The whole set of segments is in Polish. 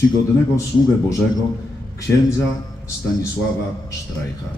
czcigodnego sługę Bożego księdza Stanisława Sztrajcha.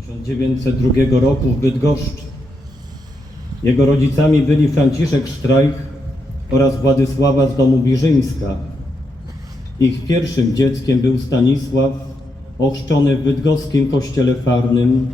1902 roku w Bydgoszczy. Jego rodzicami byli Franciszek Sztrajch oraz Władysława z domu Birzyńska. Ich pierwszym dzieckiem był Stanisław, ochrzczony w bydgoskim kościele farnym,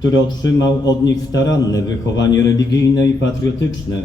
który otrzymał od nich staranne wychowanie religijne i patriotyczne.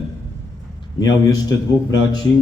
Miał jeszcze dwóch braci,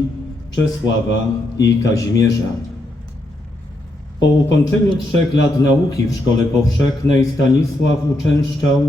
Czesława i Kazimierza. Po ukończeniu trzech lat nauki w szkole powszechnej Stanisław uczęszczał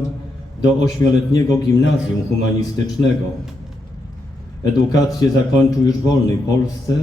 do ośmioletniego gimnazjum humanistycznego. Edukację zakończył już w wolnej Polsce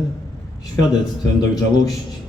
świadectwem dojrzałości.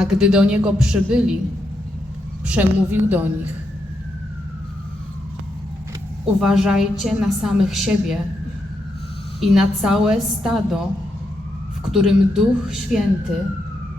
A gdy do niego przybyli, przemówił do nich: Uważajcie na samych siebie i na całe stado, w którym Duch Święty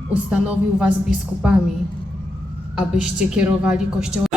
ustanowił was biskupami, abyście kierowali kościołem.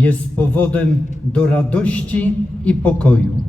Jest powodem do radości i pokoju.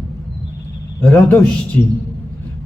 Radości,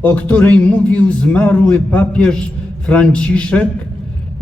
o której mówił zmarły papież Franciszek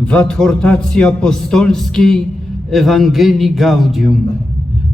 w adhortacji apostolskiej Ewangelii Gaudium.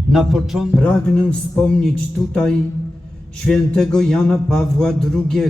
Na początku pragnę wspomnieć tutaj świętego Jana Pawła II,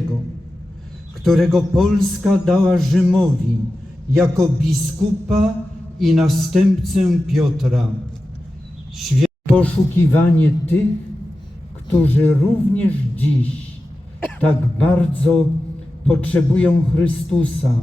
którego Polska dała Rzymowi jako biskupa i następcę Piotra. Poszukiwanie tych, którzy również dziś tak bardzo potrzebują Chrystusa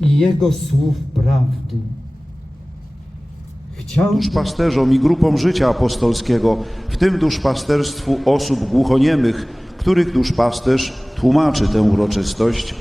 i Jego słów prawdy. Chciałbym Duszpasterzom i grupom życia apostolskiego, w tym duszpasterstwu osób głuchoniemych, których duszpasterz tłumaczy tę uroczystość,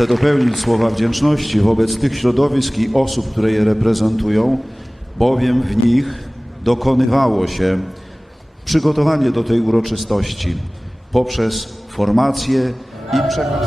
Chcę dopełnić słowa wdzięczności wobec tych środowisk i osób, które je reprezentują, bowiem w nich dokonywało się przygotowanie do tej uroczystości poprzez formację i przekaz.